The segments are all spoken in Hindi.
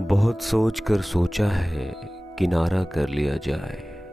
बहुत सोच कर सोचा है, किनारा कर लिया जाए।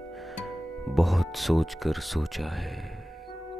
बहुत सोच कर सोचा है,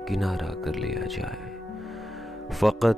किनारा कर लिया जाए। फ़कत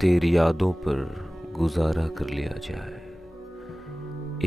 तेरी यादों पर गुजारा कर लिया जाए।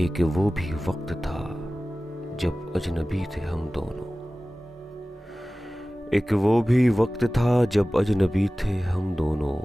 एक वो भी वक्त था, जब अजनबी थे हम दोनों। एक वो भी वक्त था, जब अजनबी थे हम दोनों।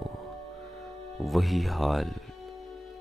वही हाल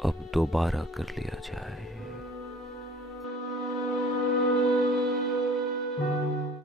अब दोबारा कर लिया जाए।